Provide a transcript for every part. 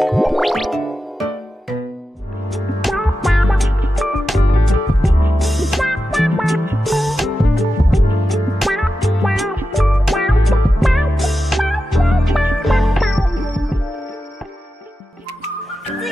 自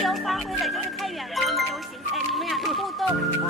由发挥的，就是看远方的都行。哎，你们俩互动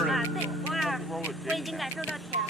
啊，对，哇，我已经感受到甜了。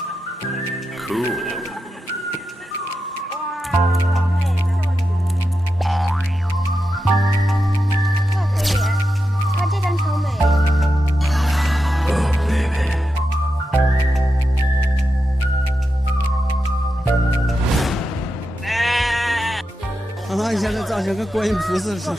你现在造型跟观音菩萨似的。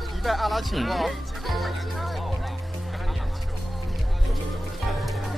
一拜阿拉情报。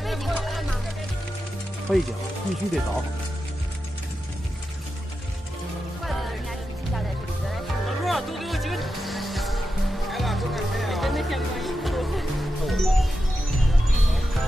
背景好看吗？背景必须得找。怪不得人家提气架在这里，原来是。老叔，多给我几个。真的像观音菩萨。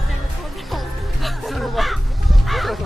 像个脱票。是什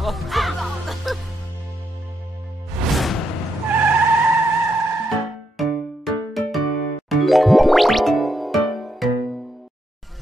么？是什么？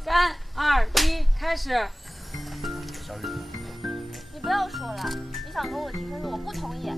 三二一，开始。你不要说了，你想跟我提分手，我不同意。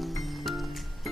不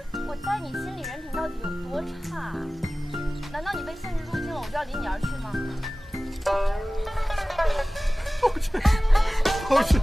是我在你心里人品到底有多差？难道你被限制入境了，我就要离你而去吗？不是，不是，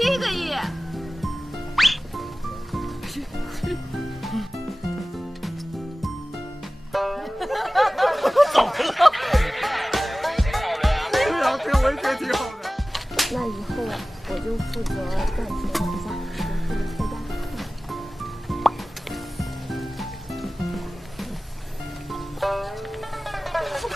七个亿。走了对呀，对，我也觉得挺好的。那以后我就负责赚钱养家，你就负责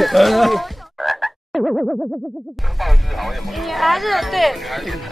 在家看。你还是对，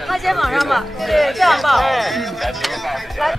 趴肩膀上吧，对，这样抱。来，